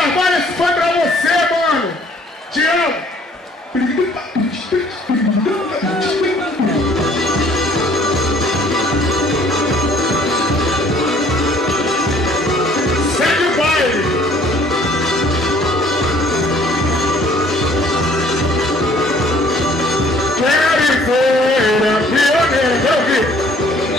Carvalho, esse foi pra você, mano. Te amo.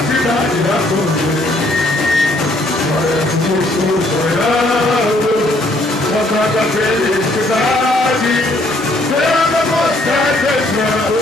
cidade da corrente. Parece um sul sonhado, uma tanta felicidade. Sendo mostrar deixando,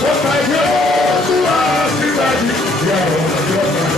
contagiando a cidade e a onda de outra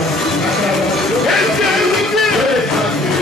é o Ipirê!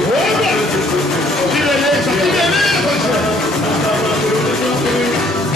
Oba! Que beleza, que beleza!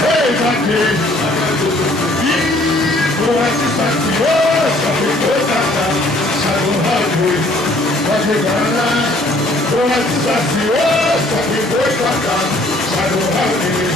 Eis aqui! E com esse sacrifício! Regana, com a desafiosa que foi pra cá, sai do rally.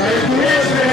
A igreja,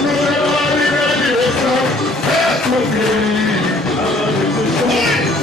no melhor e na direção, é sofrer.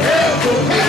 É sofrer.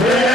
Yeah.